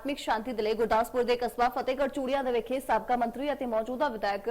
ਆਤਮਿਕ ਸ਼ਾਂਤੀ ਦੇ ਲਈ ਗੁਰਦਾਸਪੁਰ ਦੇ ਕਸਬਾ ਫਤਿਹਗੜ੍ਹ ਚੂੜੀਆਂ ਦੇ ਵਿਖੇ ਸਾਬਕਾ ਮੰਤਰੀ ਅਤੇ ਮੌਜੂਦਾ ਵਿਧਾਇਕ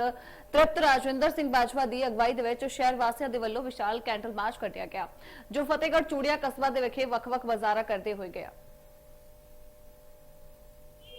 ਤ੍ਰਿਪਤ ਰਾਜਵਿੰਦਰ ਸਿੰਘ ਬਾਜਵਾ ਦੀ ਅਗਵਾਈ ਦੇ ਵਿੱਚ ਸ਼ਹਿਰ ਵਾਸੀਆਂ ਦੇ ਵੱਲੋਂ ਵਿਸ਼ਾਲ ਕੈਂਡਲ ਮਾਰਚ ਕੱਢਿਆ ਗਿਆ, ਜੋ ਫਤਿਹਗੜ੍ਹ ਚੂੜੀਆਂ ਕਸਬਾ ਦੇ ਵਿਖੇ ਵੱਖ-ਵੱਖ ਬਾਜ਼ਾਰਾਂ ਕਰਦੇ ਹੋਏ ਗਿਆ।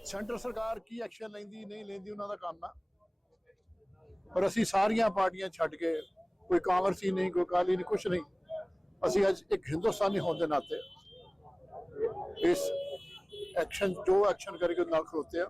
ਸੈਂਟਰ ਸਰਕਾਰ ਕੀ ਐਕਸ਼ਨ ਲੈਂਦੀ, ਨਹੀਂ ਲੈਂਦੀ, ਉਹਨਾਂ ਦਾ ਕੰਮ ਆ। ਪਰ ਅਸੀਂ ਸਾਰੀਆਂ ਪਾਰਟੀਆਂ ਛੱਡ ਕੇ, ਕੋਈ ਕਾਂਗਰਸੀ ਨਹੀਂ, ਕੋਈ ਕਾਲੀ ਨਹੀਂ ਕੁਝ ਨਹੀਂ, ਅਸੀਂ ਅੱਜ ਇੱਕ ਹਿੰਦੁਸਤਾਨੀ ਹੋਣ ਦੇ ਨਾਤੇ ਇਸ ਐਕਸ਼ਨ ਜੋ ਐਕਸ਼ਨ ਕਰਕੇ ਨਾਲ ਖਲੋਤੇ ਆ।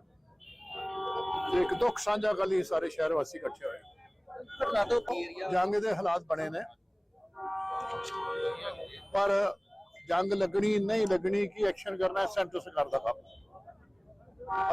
ਤੇ ਇੱਕ ਦੁੱਖ ਸਾਂਝਾ ਕਰ ਲਈ ਸਾਰੇ ਸ਼ਹਿਰ ਵਾਸੀ ਇਕੱਠੇ ਹੋਏ ਜੰਗ ਦੇ ਹਾਲਾਤ ਬਣੇ ਨੇ। ਪਰ ਜੰਗ ਲੱਗਣੀ ਨਹੀਂ ਲੱਗਣੀ ਕੀ ਐਕਸ਼ਨ ਕਰਨਾ ਸੈਂਟਰ ਸਰਕਾਰ ਦਾ ਕੰਮ।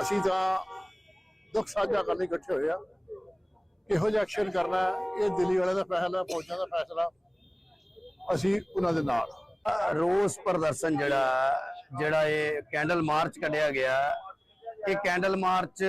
ਅਸੀਂ ਤਾਂ ਦੁੱਖ ਸਾਂਝਾ ਕਰਨ ਲਈ ਇਕੱਠੇ ਹੋਏ ਆ। ਕਿਹੋ ਜਿਹਾ ਐਕਸ਼ਨ ਕਰਨਾ, ਇਹ ਦਿੱਲੀ ਵਾਲਿਆਂ ਦਾ ਫੈਸਲਾ, ਫੌਜਾਂ ਦਾ ਫੈਸਲਾ। ਅਸੀਂ ਉਹਨਾਂ ਦੇ ਨਾਲ। ਰੋਸ ਪ੍ਰਦਰਸ਼ਨ ਜਿਹੜਾ ਜਿਹੜਾ ਇਹ ਕੈਂਡਲ ਮਾਰਚ ਕੱਢਿਆ ਗਿਆ, ਇਹ ਕੈਂਡਲ ਮਾਰਚ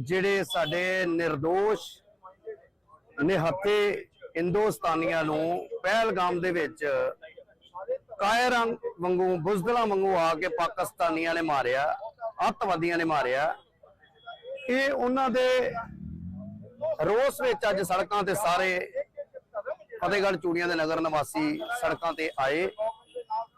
ਜਿਹੜੇ ਸਾਡੇ નિર્ਦੋਸ਼ ਨਿਹੱਥੇ ਹਿੰਦੁਸਤਾਨੀਆਂ ਨੂੰ ਪਹਿਲਗਾਮ ਦੇ ਵਿੱਚ ਕਾਇਰਾਂ ਵਾਂਗੂ, ਬੁਜ਼ਦਲਾਂ ਵਾਂਗੂ ਆ ਕੇ ਪਾਕਿਸਤਾਨੀਆਂ ਨੇ ਮਾਰਿਆ, ਅੱਤਵਾਦੀਆਂ ਨੇ ਮਾਰਿਆ। ਇਹ ਉਹਨਾਂ ਦੇ ਰੋਸ ਵਿੱਚ ਅੱਜ ਸੜਕਾਂ ਤੇ ਸਾਰੇ ਫਤਿਹਗੜ੍ਹ ਚੂੜੀਆਂ ਦੇ ਨਗਰ ਨਿਵਾਸੀ ਸੜਕਾਂ ਤੇ ਆਏ।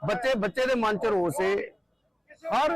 ਬੱਚੇ ਬੱਚੇ ਦੇ ਮਨ 'ਚ ਰੋਸ ਏ। ਹਰ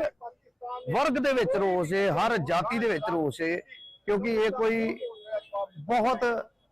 ਵਰਗ ਦੇ ਵਿੱਚ ਰੋਸ ਏ, ਹਰ ਜਾਤੀ ਦੇ ਵਿੱਚ ਰੋਸ ਏ, ਕਿਉਂਕਿ ਇਹ ਕੋਈ ਬਹੁਤ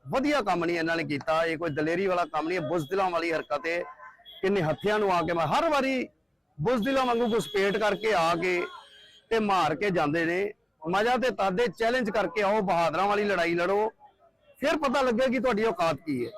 ਵਧੀਆ ਕੰਮ ਨਹੀਂ ਇਹਨਾਂ ਨੇ ਕੀਤਾ। ਇਹ ਕੋਈ ਦਲੇਰੀ ਵਾਲਾ ਕੰਮ ਨਹੀਂ ਹੈ ਬੁਜ਼ਦਿਲਾਂ ਵਾਲੀ ਹਰਕਤ ਹੈ ਕਿੰਨੇ ਹੱਥਿਆਂ ਨੂੰ ਆ ਕੇ ਮੈਂ ਹਰ ਵਾਰੀ ਬੁਜ਼ਦਿਲਾਂ ਵਾਂਗੂ ਘੁਸਪੇਟ ਕਰਕੇ ਆ ਕੇ ਤੇ ਮਾਰ ਕੇ ਜਾਂਦੇ ਨੇ। ਮਜ਼ਾ ਤੇ ਤਾਦੇ ਚੈਲੰਜ ਕਰਕੇ ਆਓ, ਬਹਾਦਰਾਂ ਵਾਲੀ ਲੜਾਈ ਲੜੋ। ਫਿਰ ਪਤਾ ਲੱਗੇਗਾ ਕਿ ਤੁਹਾਡੀ ਔਕਾਤ ਕੀ ਹੈ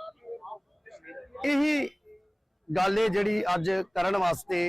ਇਹੀ ਗੱਲ ਇਹ ਜਿਹੜੀ ਅੱਜ ਕਰਨ ਵਾਸਤੇ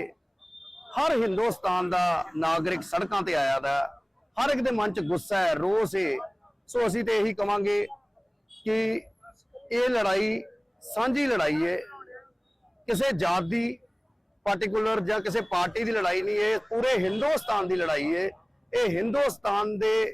ਹਰ ਹਿੰਦੁਸਤਾਨ ਦਾ ਨਾਗਰਿਕ ਸੜਕਾਂ ਤੇ ਆਇਆ ਦਾ, ਹਰ ਇੱਕ ਦੇ ਮਨ 'ਚ ਗੁੱਸਾ ਹੈ, ਰੋਸ ਹੈ ਸੋ ਅਸੀਂ ਤੇ ਇਹੀ ਕਵਾਂਗੇ ਕਿ ਇਹ ਲੜਾਈ ਸਾਂਝੀ ਲੜਾਈ ਹੈ ਕਿਸੇ ਜਾਤ ਦੀ ਪਾਰਟਿਕੂਲਰ ਜਾਂ ਕਿਸੇ ਪਾਰਟੀ ਦੀ ਲੜਾਈ ਨਹੀਂ ਇਹ ਪੂਰੇ ਹਿੰਦੁਸਤਾਨ ਦੀ ਲੜਾਈ ਹੈ ਇਹ ਹਿੰਦੁਸਤਾਨ ਦੇ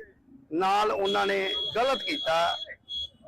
ਨਾਲ ਉਹਨਾਂ ਨੇ ਗਲਤ ਕੀਤਾ।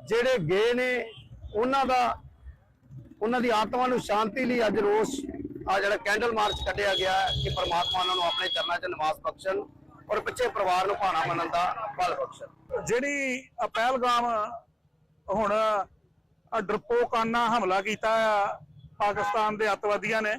ਜਿਹੜੇ ਗਏ ਨੇ, ਉਹਨਾਂ ਦਾ ਉਹਨਾਂ ਦੀ ਆਤਮਾ ਨੂੰ ਸ਼ਾਂਤੀ ਲਈ ਅੱਜ ਰੋਸ, ਆ ਜਿਹੜਾ ਕੈਂਡਲ ਮਾਰਚ ਕੱਢਿਆ ਗਿਆ ਕਿ ਪ੍ਰਮਾਤਮਾ ਉਹਨਾਂ ਨੂੰ ਆਪਣੇ ਚਰਨਾਂ 'ਚ ਨਿਵਾਸ ਬਖਸ਼ਣ ਔਰ ਪਿੱਛੇ ਪਰਿਵਾਰ ਨੂੰ ਭਾਣਾ ਮੰਨਣ ਦਾ ਬਲ ਬਖਸ਼ਣ। ਜਿਹੜੀ ਅ ਪਹਿਲਗਾਮ ਹੁਣ ਅ ਡਰਪੋਕਾਨਾ ਹਮਲਾ ਕੀਤਾ ਆ ਪਾਕਿਸਤਾਨ ਦੇ ਅੱਤਵਾਦੀਆਂ ਨੇ,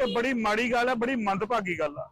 ਇਹ ਬੜੀ ਮਾੜੀ ਗੱਲ ਹੈ ਬੜੀ ਮੰਦਭਾਗੀ ਗੱਲ ਆ।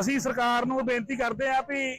ਅਸੀਂ ਸਰਕਾਰ ਨੂੰ ਬੇਨਤੀ ਕਰਦੇ ਆ ਵੀ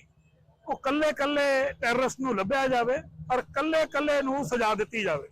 ਉਹ ਕੱਲੇ ਕੱਲੇ ਟੈਰਰਿਸਟ ਨੂੰ ਲੱਭਿਆ ਜਾਵੇ ਔਰ ਕੱਲੇ ਕੱਲੇ ਨੂੰ ਸਜ਼ਾ ਦਿੱਤੀ ਜਾਵੇ।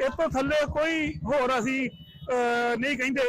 ਇਹ ਤੋਂ ਥੱਲੇ ਕੋਈ ਹੋਰ ਅਸੀਂ ਅਹ, ਨਹੀਂ ਕਹਿੰਦੇ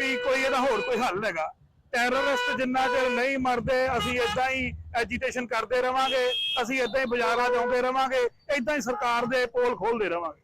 ਵੀ ਕੋਈ ਇਹਦਾ ਹੋਰ ਕੋਈ ਹੱਲ ਹੈਗਾ। ਟੈਰਰਿਸਟ ਜਿੰਨਾ ਚਿਰ ਨਹੀਂ ਮਰਦੇ ਅਸੀਂ ਇਦਾਂ ਹੀ ਐਜੀਟੇਸ਼ਨ ਕਰਦੇ ਰਵਾਂਗੇ ਅਸੀਂ ਇਦਾਂ ਹੀ ਬਾਜ਼ਾਰਾਂ 'ਚ ਆਉਂਦੇ ਰਵਾਂਗੇ ਇਦਾਂ ਹੀ ਸਰਕਾਰ ਦੇ ਪੋਲ ਖੋਲਦੇ ਰਵਾਂਗੇ।